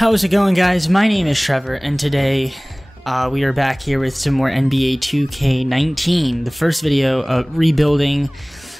How's it going, guys? My name is Trevor, and today uh, we are back here with some more NBA 2K19, the first video of rebuilding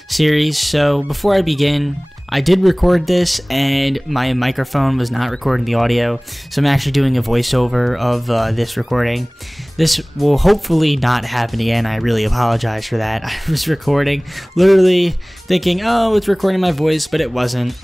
series. So before I begin, I did record this, and my microphone was not recording the audio, so I'm actually doing a voiceover of uh, this recording. This will hopefully not happen again. I really apologize for that. I was recording, literally thinking, oh, it's recording my voice, but it wasn't.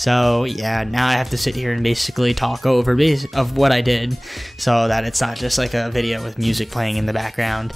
So yeah, now I have to sit here and basically talk over of what I did, so that it's not just like a video with music playing in the background.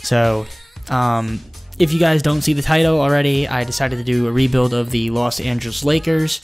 So, um, if you guys don't see the title already, I decided to do a rebuild of the Los Angeles Lakers,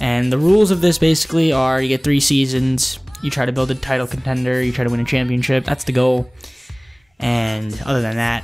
and the rules of this basically are: you get three seasons, you try to build a title contender, you try to win a championship. That's the goal. And other than that,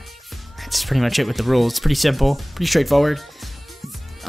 that's pretty much it with the rules. It's pretty simple, pretty straightforward.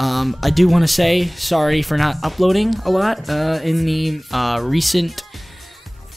Um, I do want to say sorry for not uploading a lot uh, in the uh, recent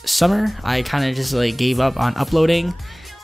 summer. I kind of just like gave up on uploading.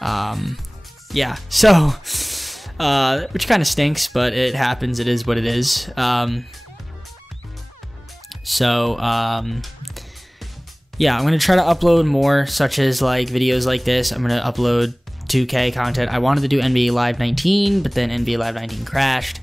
Um, yeah, so uh, which kind of stinks, but it happens. It is what it is. Um, so um, yeah, I'm gonna try to upload more, such as like videos like this. I'm gonna upload 2K content. I wanted to do NBA Live 19, but then NBA Live 19 crashed.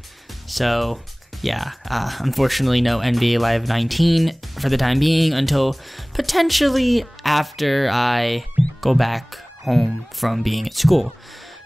So, yeah, uh, unfortunately, no NBA Live 19 for the time being until potentially after I go back home from being at school.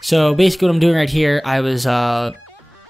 So, basically, what I'm doing right here, I was uh,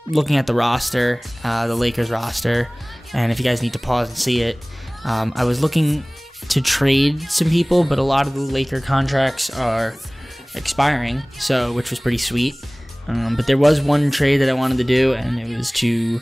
looking at the roster, uh, the Lakers roster, and if you guys need to pause and see it, um, I was looking to trade some people, but a lot of the Laker contracts are expiring, so which was pretty sweet. Um, but there was one trade that I wanted to do, and it was to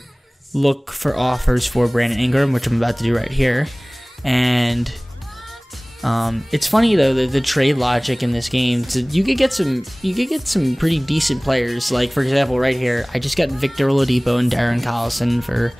look for offers for Brandon Ingram, which I'm about to do right here. And um, it's funny though the, the trade logic in this game. So you could get some, you could get some pretty decent players. Like for example, right here, I just got Victor Oladipo and Darren Collison for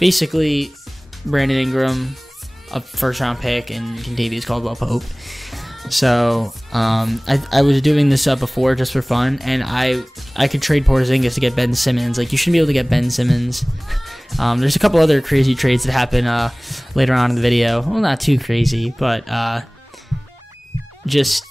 basically Brandon Ingram, a first round pick, and Kentavious Caldwell Pope. So um, I, I was doing this up before just for fun, and I I could trade Porzingis to get Ben Simmons. Like you shouldn't be able to get Ben Simmons. Um, there's a couple other crazy trades that happen uh, later on in the video. Well, not too crazy, but uh, just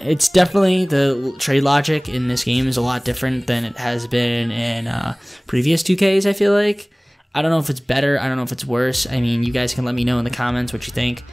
it's definitely the trade logic in this game is a lot different than it has been in uh, previous 2Ks. I feel like I don't know if it's better. I don't know if it's worse. I mean, you guys can let me know in the comments what you think.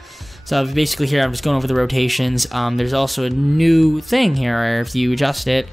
So basically here I'm just going over the rotations. Um, there's also a new thing here if you adjust it,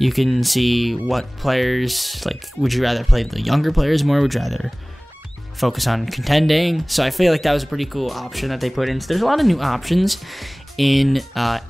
you can see what players, like, would you rather play the younger players more? Would you rather focus on contending? So I feel like that was a pretty cool option that they put in. So there's a lot of new options in, uh,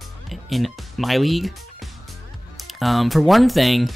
in my league. Um, for one thing,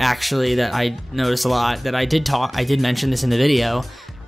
actually, that I noticed a lot, that I did talk, I did mention this in the video,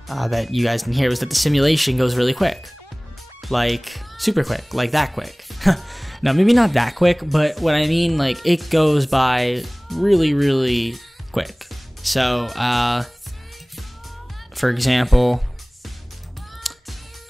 uh, that you guys can hear, was that the simulation goes really quick like super quick, like that quick. now, maybe not that quick, but what I mean, like it goes by really, really quick. So, uh, for example,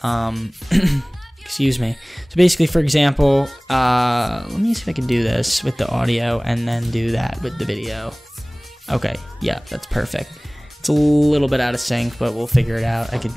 um, excuse me. So basically, for example, uh, let me see if I can do this with the audio and then do that with the video. Okay, yeah, that's perfect. It's a little bit out of sync, but we'll figure it out. I could.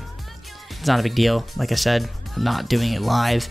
It's not a big deal. Like I said, I'm not doing it live.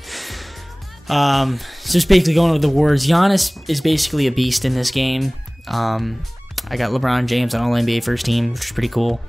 Um, so just basically going over the words. Giannis is basically a beast in this game. Um, I got LeBron James on All NBA first team, which is pretty cool.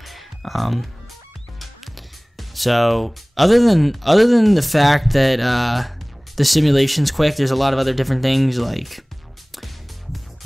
Um, so other than other than the fact that uh, the simulation's quick, there's a lot of other different things like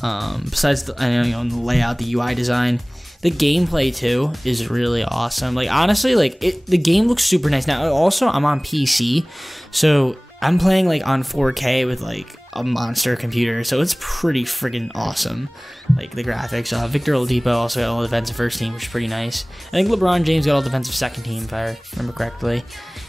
um, besides the, I know, you know the layout, the UI design the gameplay too is really awesome. Like honestly, like it, the game looks super nice. Now also I'm on PC, so I'm playing like on 4K with like a monster computer, so it's pretty freaking awesome. Like the graphics. Uh, Victor Oladipo also got all defensive first team, which is pretty nice. I think LeBron James got all defensive second team, if I remember correctly.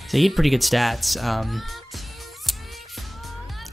So he had pretty good stats. Um,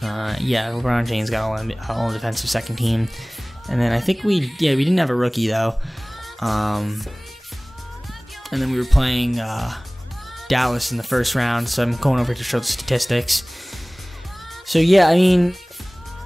uh, yeah, LeBron James got all, all defensive second team. And then I think we, yeah, we didn't have a rookie though. Um, and then we were playing uh, Dallas in the first round, so I'm going over to show the statistics. So yeah, I mean,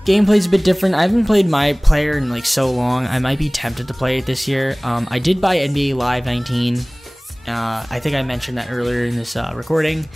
gameplay's a bit different. I haven't played my player in like so long. I might be tempted to play it this year. Um, I did buy NBA Live 19. Uh, I think I mentioned that earlier in this uh, recording.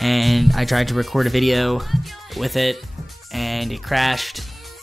and I tried to record a video with it, and it crashed.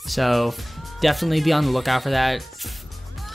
So definitely be on the lookout for that.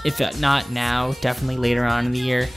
If not now, definitely later on in the year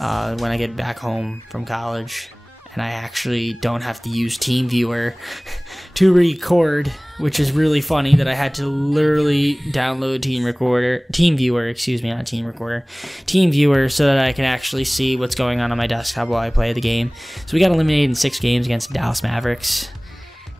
uh, when I get back home from college and I actually don't have to use TeamViewer to record, which is really funny that I had to literally download Team Recorder, TeamViewer, excuse me, not Team Recorder, TeamViewer, so that I can actually see what's going on on my desktop while I play the game. So we got eliminated in six games against Dallas Mavericks.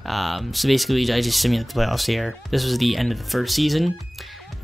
Um, so basically, I just simulated the playoffs here. This was the end of the first season,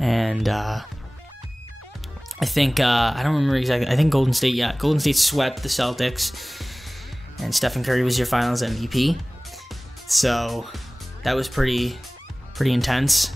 and uh, I think uh, I don't remember exactly. I think Golden State, yeah, Golden State swept the Celtics, and Stephen Curry was your Finals MVP. So that was pretty, pretty intense.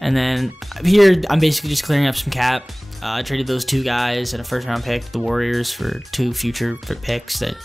And then here, I'm basically just clearing up some cap. Uh, I traded those two guys and a first round pick, the Warriors, for two future picks that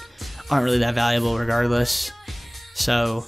aren't really that valuable regardless. So,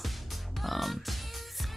um,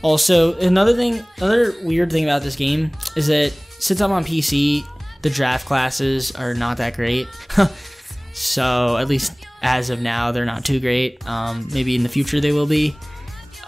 also another thing, another weird thing about this game is that since I'm on PC, the draft classes are not that great. so at least as of now, they're not too great. Um, maybe in the future they will be,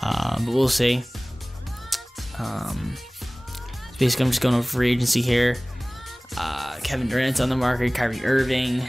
uh, but we'll see. Um, basically, I'm just going over free agency here. Uh, Kevin Durant's on the market. Kyrie Irving.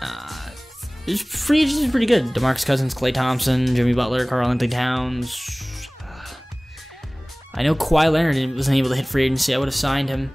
Uh, free agency is pretty good. Demarcus Cousins, Klay Thompson, Jimmy Butler, Karl-Anthony Towns. I know Kawhi Leonard wasn't able to hit free agency. I would have signed him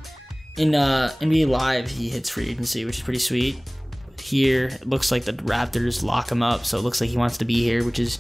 in uh, NBA Live, he hits free agency, which is pretty sweet. Here, it looks like the Raptors lock him up, so it looks like he wants to be here, which is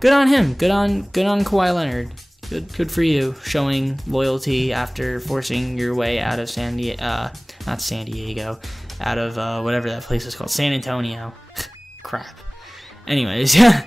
good on him. Good on good on Kawhi Leonard. Good good for you, showing loyalty after forcing your way out of San Diego, uh, not San Diego, out of uh, whatever that place is called, San Antonio. Crap. Anyways, yeah.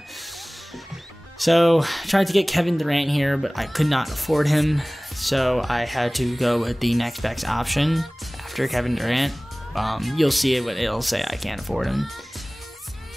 So, tried to get Kevin Durant here, but I could not afford him. So, I had to go with the next best option after Kevin Durant. Um, you'll see it, but it'll say I can't afford him.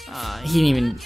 Uh, he didn't even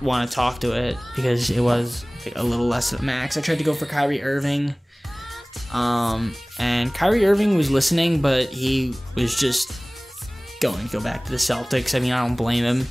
want to talk to it because it was a little less than max. I tried to go for Kyrie Irving. Um, and Kyrie Irving was listening, but he was just going to go back to the Celtics. I mean, I don't blame him.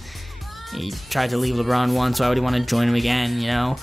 He tried to leave LeBron once, so I would want to join him again, you know?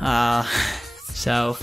Uh, so,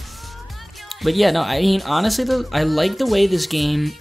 but yeah, no, I mean, honestly, though, I like the way this game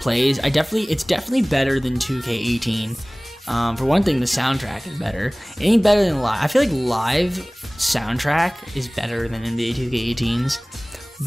plays. I definitely, it's definitely better than 2K18. Um, for one thing, the soundtrack is better. It ain't better than live. I feel like live soundtrack is better than NBA 2K18's.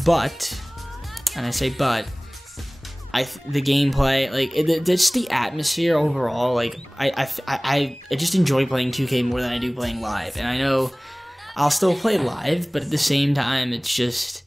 But, and I say but, I the gameplay, like it, just the atmosphere overall. Like I, I, I, I just enjoy playing 2K more than I do playing live, and I know I'll still play live, but at the same time, it's just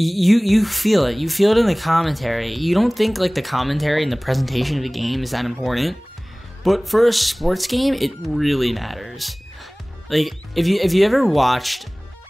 you you feel it. You feel it in the commentary. You don't think like the commentary and the presentation of the game is that important, but for a sports game, it really matters. Like if you if you ever watched,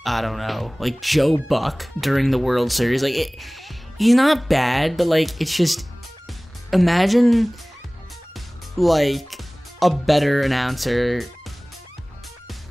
I don't know, like Joe Buck during the World Series, like it he's not bad, but like it's just imagine like a better announcer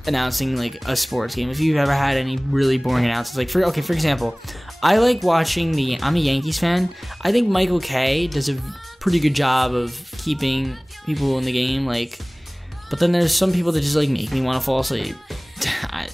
announcing like a sports game. If you've ever had any really boring announcers, like for okay, for example, I like watching the. I'm a Yankees fan. I think Michael Kay does a pretty good job of keeping people in the game. Like, but then there's some people that just like make me want to fall asleep. I,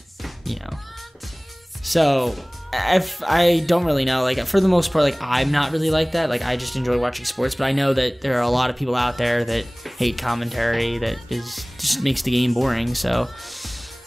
you know. So if I don't really know, like for the most part, like I'm not really like that. Like I just enjoy watching sports, but I know that there are a lot of people out there that hate commentary that is just makes the game boring. So,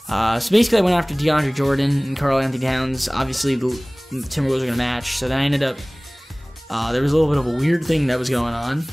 uh, so basically, I went after DeAndre Jordan and Karl Anthony Towns. Obviously, the Timberwolves are gonna match. So then I ended up. Uh, there was a little bit of a weird thing that was going on.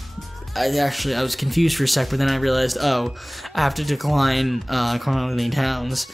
I actually I was confused for a sec, but then I realized, oh, I have to decline uh, Karl-Anthony Towns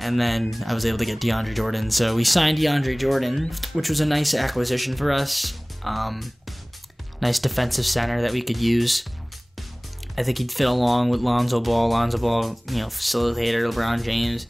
and then I was able to get DeAndre Jordan. So we signed DeAndre Jordan, which was a nice acquisition for us. Um, nice defensive center that we could use. I think he'd fit along with Lonzo Ball. Lonzo Ball, you know, facilitator, LeBron James.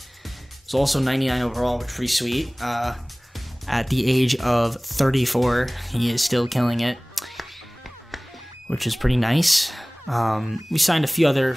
He's also 99 overall, which is pretty sweet. Uh, at the age of 34, he is still killing it, which is pretty nice. Um, we signed a few other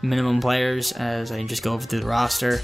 minimum players as I just go over through the roster.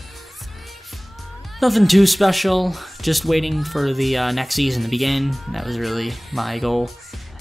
Nothing too special, just waiting for the uh, next season to begin. That was really my goal.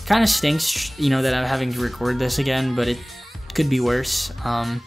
Kind of stinks, you know, that I'm having to record this again, but it could be worse. Um,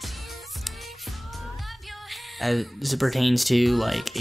as it pertains to like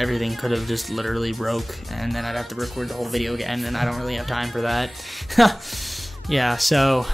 everything could have just literally broke, and then I'd have to record the whole video again, and I don't really have time for that. yeah, so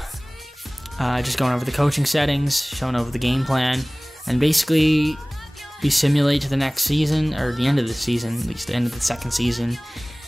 uh, just going over the coaching settings, showing over the game plan, and basically we simulate to the next season or the end of the season, at least the end of the second season.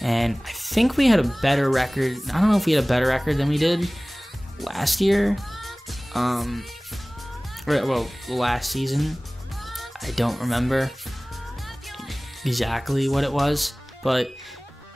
And I think we had a better record. I don't know if we had a better record than we did last year. Um, well, last season. I don't remember exactly what it was, but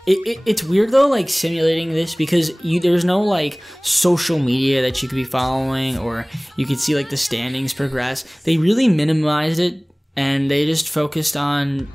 it, it, it's weird though, like simulating this because you there's no like social media that you could be following or you could see like the standings progress. They really minimized it and they just focused on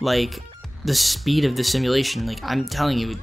like the speed of the simulation. Like I'm telling you,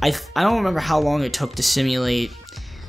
I I don't remember how long it took to simulate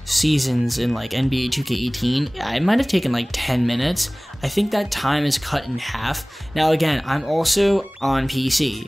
seasons in like NBA 2K18. It might have taken like 10 minutes. I think that time is cut in half. Now again, I'm also on PC,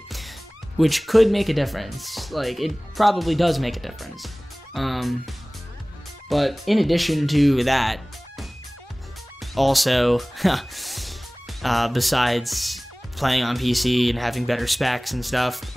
which could make a difference. Like it probably does make a difference. Um, but in addition to that, also, uh, besides playing on PC and having better specs and stuff,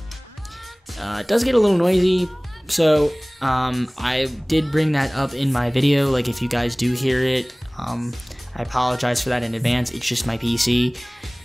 uh, it does get a little noisy. So um, I did bring that up in my video. Like if you guys do hear it, um, I apologize for that in advance. It's just my PC,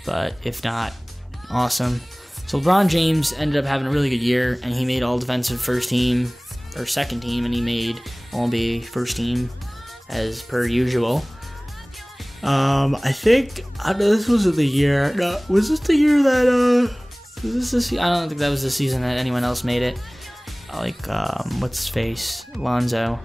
but if not, awesome. So LeBron James ended up having a really good year, and he made all defensive first team or second team, and he made all NBA first team as per usual. Um, I think I know this was the year. No, was this the year that uh, was this the? I don't think that was the season that anyone else made it. Like um, what's his face, Lonzo,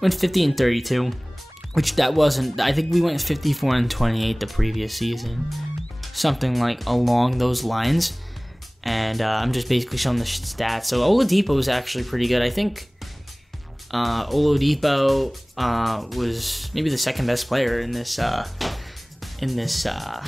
went 50 and 32, which that wasn't. I think we went 54 and 28 the previous season, something like along those lines. And uh, I'm just basically showing the stats. So Oladipo was actually pretty good. I think uh, Oladipo uh, was maybe the second best player in this uh, in this uh,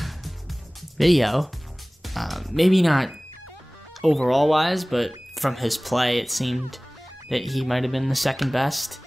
video. Uh, maybe not overall wise, but from his play, it seemed that he might have been the second best.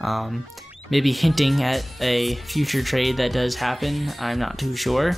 Um, maybe hinting at a future trade that does happen. I'm not too sure.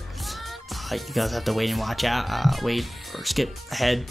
Uh, you guys have to wait and watch out. Uh, wait or skip ahead.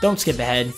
Don't skip ahead.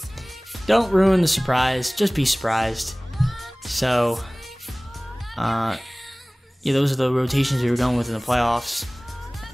Don't ruin the surprise. Just be surprised. So, uh, yeah, those are the rotations we were going with in the playoffs.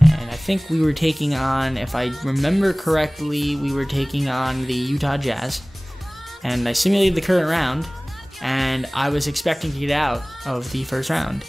And I think we were taking on, if I remember correctly, we were taking on the Utah Jazz. And I simulated the current round, and I was expecting to get out of the first round.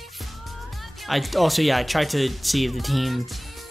I also, yeah, I tried to see the team,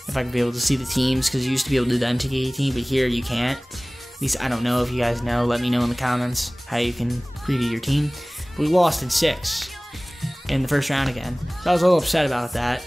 if I could be able to see the teams, because you used to be able to do the MTK team, but here you can't. At least I don't know if you guys know. Let me know in the comments how you can preview your team we lost in six in the first round again. So I was a little upset about that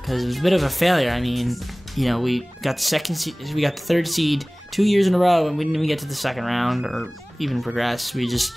because it was a bit of a failure. I mean, you know, we got the second seed, we got the third seed two years in a row, and we didn't even get to the second round or even progress. We just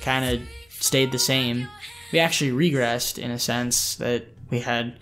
kind of stayed the same. We actually regressed in a sense that we had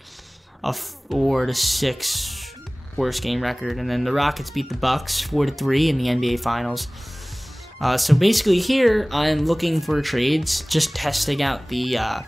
a four to six worst game record, and then the Rockets beat the Bucks four to three in the NBA Finals. Uh, so basically here, I'm looking for trades, just testing out the, uh,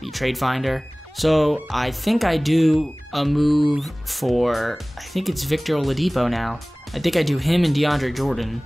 the trade finder. So I think I do a move for, I think it's Victor Oladipo now. I think I do him and DeAndre Jordan.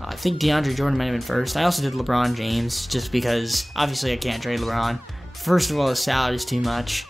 I think DeAndre Jordan might have been first. I also did LeBron James, just because obviously I can't trade LeBron. First of all, his salary is too much.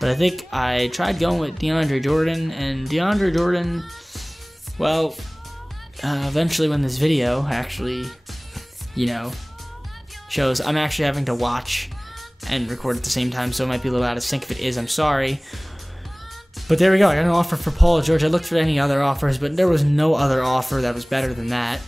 But I think I tried going with DeAndre Jordan, and DeAndre Jordan, well, uh, eventually when this video actually, you know, shows, I'm actually having to watch and record at the same time, so it might be a little out of sync. If it is, I'm sorry. But there we go. I got an offer for Paul George. I looked for any other offers, but there was no other offer that was better than that.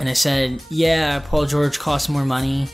And I said, yeah, Paul George costs more money,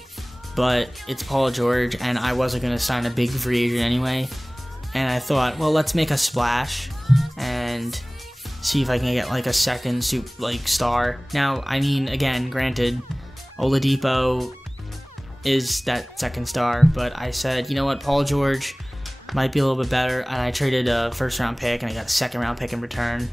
but it's Paul George, and I wasn't going to sign a big free agent anyway. And I thought, well, let's make a splash. And see if I can get like a second soup like star. Now, I mean, again, granted, Oladipo is that second star, but I said, you know what, Paul George might be a little bit better, and I traded a first round pick and I got a second round pick in return.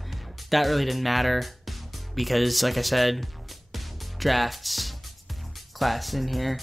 That really didn't matter because, like I said, drafts class in here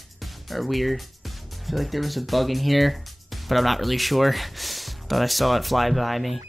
are weird. I feel like there was a bug in here, but I'm not really sure. Thought I saw it fly by me.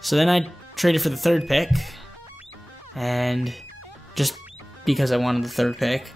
So then I traded for the third pick, and just because I wanted the third pick,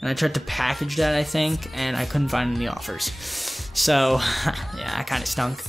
and I tried to package that I think, and I couldn't find any offers. So yeah, I kind of stunk.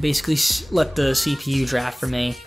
Basically, let the CPU draft for me,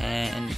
and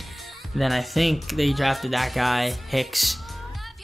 then I think they drafted that guy Hicks,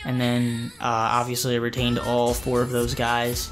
and then uh, obviously retained all four of those guys.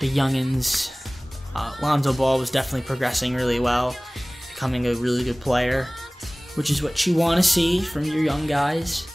The youngins, uh, Lonzo Ball was definitely progressing really well, becoming a really good player, which is what you want to see from your young guys.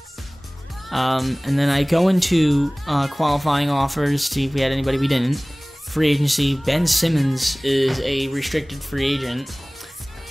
Um, and then I go into uh, qualifying offers, see if we had anybody we didn't. Free agency, Ben Simmons is a restricted free agent,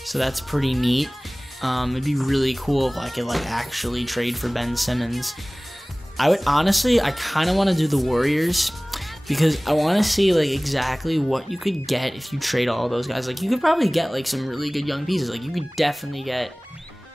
so that's pretty neat. Um, it'd be really cool if I could like actually trade for Ben Simmons. I would honestly, I kind of want to do the Warriors because I want to see like exactly what you could get if you trade all those guys. Like you could probably get like some really good young pieces. Like you could definitely get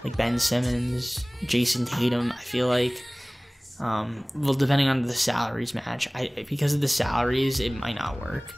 like Ben Simmons, Jayson Tatum. I feel like um, well, depending on the salaries match, I because of the salaries, it might not work.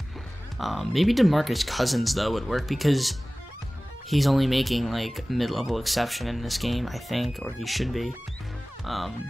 Um, maybe Demarcus Cousins though would work because he's only making like mid-level exception in this game, I think, or he should be. Um,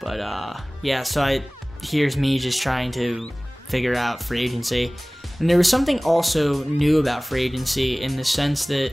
but uh, yeah, so I here's me just trying to figure out free agency, and there was something also new about free agency in the sense that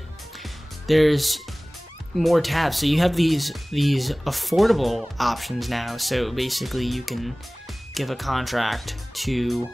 there's more tabs. So you have these these affordable options now. So basically, you can give a contract to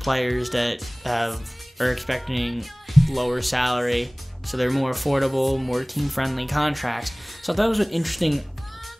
players that have are expecting lower salary, so they're more affordable, more team friendly contracts. So that was an interesting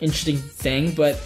interesting thing, but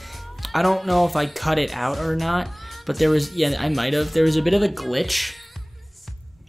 I don't know if I cut it out or not. But there was yeah, I might have. There was a bit of a glitch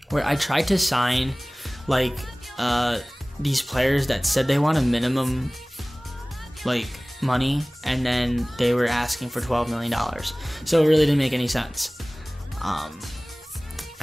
where I tried to sign like uh these players that said they want a minimum like money and then they were asking for 12 million dollars so it really didn't make any sense um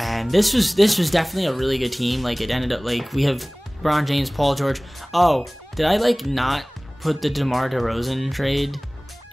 and this was this was definitely a really good team. Like it ended up like we have Bron James Paul George. Oh did I like not put the DeMar DeRozan trade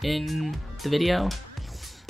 in the video?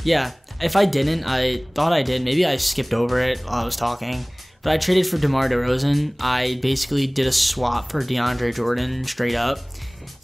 Yeah if I didn't I thought I did. Maybe I skipped over it while I was talking. But I traded for DeMar DeRozan. I basically did a swap for DeAndre Jordan straight up.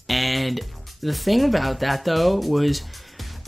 And the thing about that though was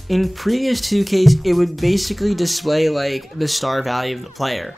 in previous 2Ks, it would basically display like the star value of the player.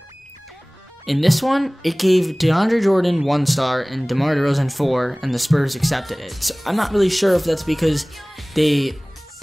In this one, it gave DeAndre Jordan one star and DeMar DeRozan four, and the Spurs accepted it. So I'm not really sure if that's because they,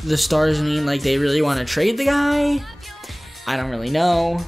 the stars mean like they really want to trade the guy. I don't really know.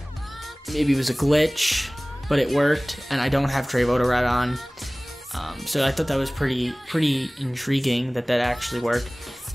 Maybe it was a glitch but it worked, and I don't have Trey Voderad on. Um, so I thought that was pretty pretty intriguing that that actually worked.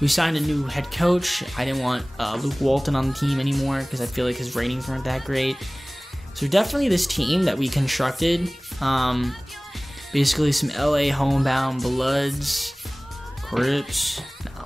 We signed a new head coach. I didn't want uh, Luke Walton on the team anymore because I feel like his ratings weren't that great. So definitely this team that we constructed, um, basically some LA homebound bloods, Crips. No,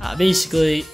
uh, basically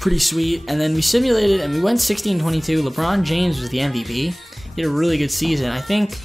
pretty sweet. And then we simulated and we went 16-22. LeBron James was the MVP. He had a really good season. I think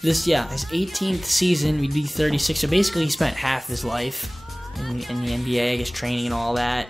this, yeah, his 18th season, we'd be 36. So basically, he spent half his life in, in the NBA, I guess, training and all that.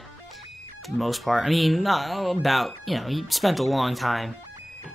For the most part. I mean, about, you know, he spent a long time.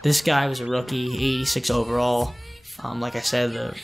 This guy was a rookie, 86 overall. Um, like I said, the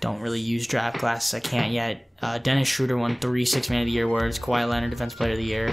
don't really use draft classes. I can't yet. Uh, Dennis Schroeder won three Six Man of the Year awards. Kawhi Leonard, Defense Player of the Year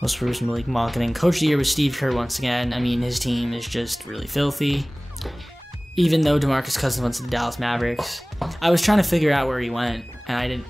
most improved Malik Monk. And Coach of the Year was Steve Kerr once again. I mean, his team is just really filthy. Even though DeMarcus Cousins went to the Dallas Mavericks, I was trying to figure out where he went, and I didn't.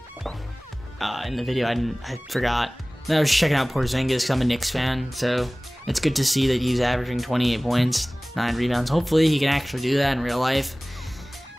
Uh, in the video, I didn't. I forgot. Then I was checking out Porzingis because I'm a Knicks fan, so it's good to see that he's averaging 28 points, nine rebounds. Hopefully, he can actually do that in real life.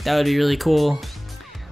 That would be really cool.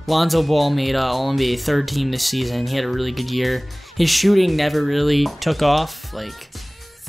Lonzo Ball made uh, All NBA third team this season. He had a really good year his shooting never really took off. Like,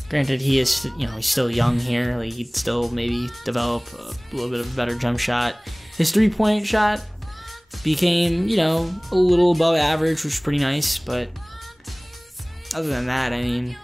granted, he is you know he's still young here. Like he'd still maybe develop a little bit of a better jump shot. His three point shot became you know a little above average, which is pretty nice. But other than that, I mean,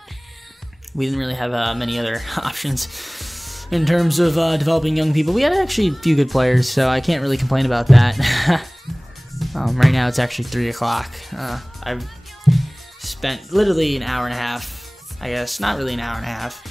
we didn't really have uh, many other options in terms of uh, developing young people. We had actually a few good players, so I can't really complain about that. um, right now, it's actually three o'clock. Uh, I've spent literally an hour and a half, I guess, not really an hour and a half,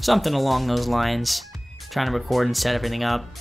something along those lines. Trying to record and set everything up.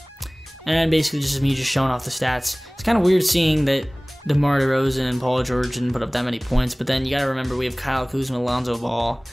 And basically just me just showing off the stats. Kind of weird seeing that DeMar DeRozan and Paul George didn't put up that many points, but then you got to remember we have Kyle Kuzma, Alonzo Ball,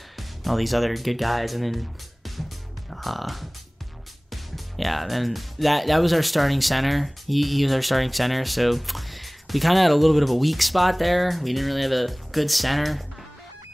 all these other good guys, and then, uh, yeah, then that that was our starting center. He, he was our starting center, so we kind of had a little bit of a weak spot there. We didn't really have a good center.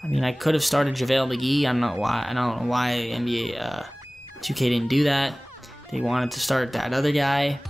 I mean, I could have started JaVale McGee. I don't know why. I don't know why NBA uh, 2K didn't do that. They wanted to start that other guy.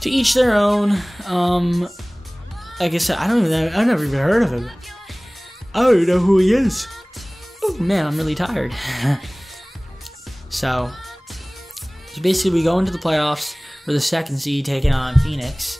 To each their own. Um, like I said, I don't even. I've never even heard of him. I don't even know who he is. Oh man, I'm really tired. so, so basically, we go into the playoffs for the second seed, taking on Phoenix.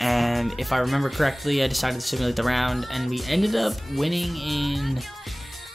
And if I remember correctly, I decided to simulate the round, and we ended up winning in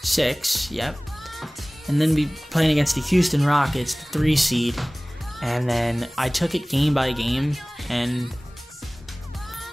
six. Yep. And then we playing against the Houston Rockets, the three seed, and then I took it game by game, and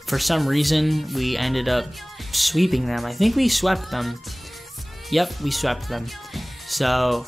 for some reason we ended up sweeping them. I think we swept them. Yep, we swept them. So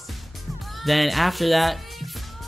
then after that,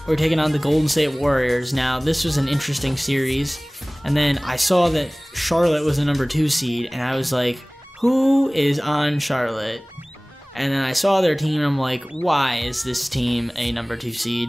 we're taking on the Golden State Warriors. Now this was an interesting series, and then I saw that Charlotte was the number two seed, and I was like, who is on Charlotte? And then I saw their team, and I'm like, why is this team a number two seed?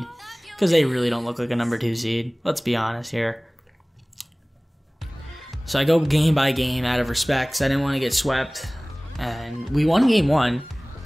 Because they really don't look like a number two seed. Let's be honest here. So I go game by game out of respect. I didn't want to get swept. And we won game one.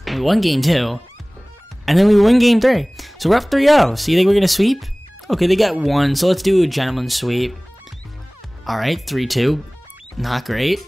We won game two. And then we win game three. So we're up 3 0. So you think we're to sweep? Okay, they got one. So let's do a gentleman's sweep. All right, 3 2. Not great.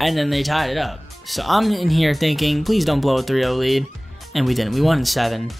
And then they tied it up. So I'm in here thinking, please don't blow a 3-0 lead. And we didn't. We won in 7.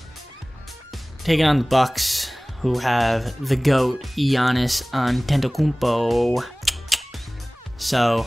Taking on the Bucks, who have the GOAT, Giannis Antetokounmpo. So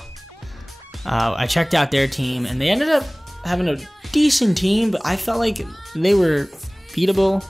uh, I checked out their team, and they ended up having a decent team, but I felt like they were beatable.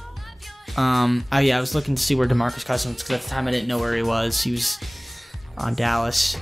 Um, oh yeah, I was looking to see where Demarcus Cousins, because at the time I didn't know where he was. He was on Dallas.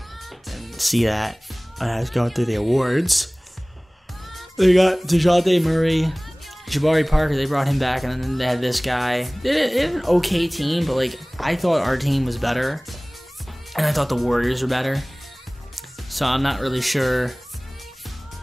and see that I was going through the awards. They got DeJounte Murray, Jabari Parker. They brought him back, and then they had this guy. They had, an okay team, but like I thought our team was better, and I thought the Warriors were better. So I'm not really sure.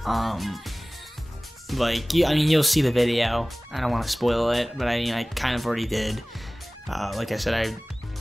Um, like you, I mean, you'll see the video. I don't want to spoil it, but I mean, I kind of already did. Uh, like I said, I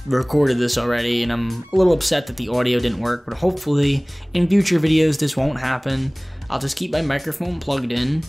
recorded this already, and I'm a little upset that the audio didn't work. But hopefully, in future videos, this won't happen. I'll just keep my microphone plugged in,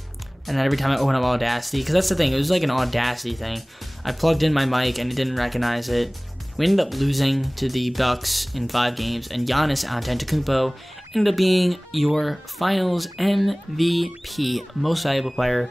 and then every time I open up Audacity, because that's the thing, it was like an Audacity thing. I plugged in my mic and it didn't recognize it. We ended up losing to the Bucks in five games, and Giannis Antetokounmpo ended up being your Finals MVP, most valuable player.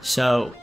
So,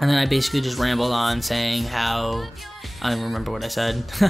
and then I basically just rambled on saying how I don't even remember what I said.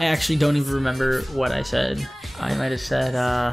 I actually don't even remember what I said. I might have said uh,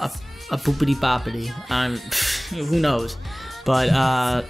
a a boopity boppity. Um, who knows? But uh,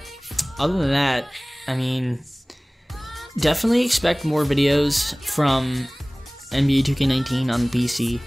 other than that, I mean, definitely expect more videos from NBA 2K19 on PC.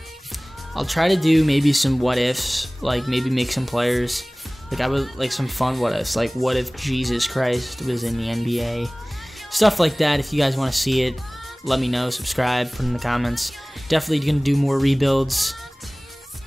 I'll try to do maybe some what ifs, like maybe make some players. Like I would like some fun what ifs, like what if Jesus Christ was in the NBA, stuff like that. If you guys want to see it, let me know. Subscribe, put in the comments. Definitely gonna do more rebuilds.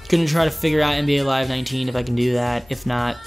Gonna try to figure out NBA Live 19 if I can do that. If not,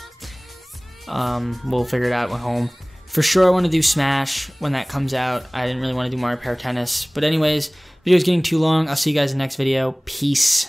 um, we'll figure it out at home. For sure, I want to do Smash when that comes out. I didn't really want to do Mario Kart Tennis. But anyways, video's getting too long. I'll see you guys in the next video. Peace.